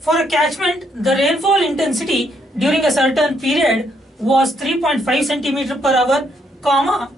for a catchment, the rainfall intensity during a certain period was 3.5 centimeter per hour, comma,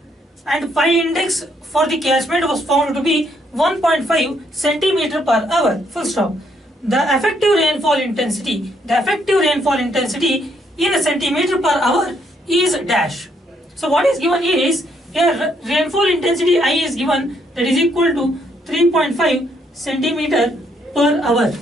and phi index for the catchment was found to be 1.5 centimeter per hour. Full stop. The effective rainfall intensity, the effective rainfall intensity in a centimeter per hour is dash. So what is given is here rainfall intensity I is given that is equal to 3.5 centimeter per hour.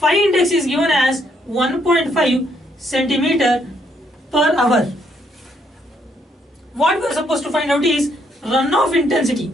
Phi index is given as 1.5 centimeter per hour. What we are supposed to find out is runoff intensity.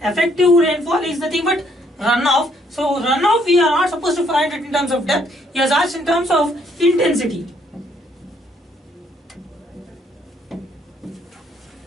Effective rainfall is nothing but runoff. So runoff we are not supposed to find it in terms of depth. He has asked in terms of intensity.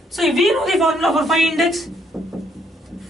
So if we know the formula for phi index,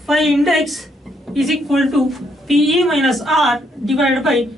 phi index is equal to PE minus R divided by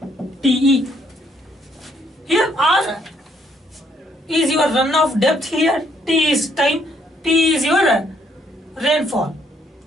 TE. Here R is your runoff depth here, T is time, T is your rainfall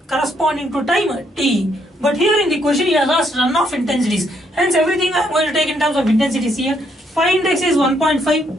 corresponding to time T. But here in the question he has asked runoff intensities. Hence everything I am going to take in terms of intensities here. Phi index is 1.5.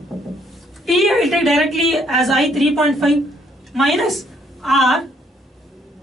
P I will take directly as I 3.5 minus R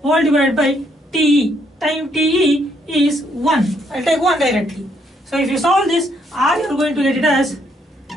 all divided by TE. Time TE is 1. I'll take 1 directly. So if you solve this, R you are going to get it as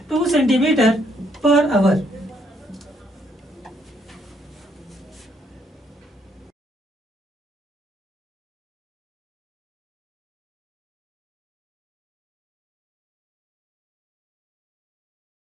2 centimeter per hour.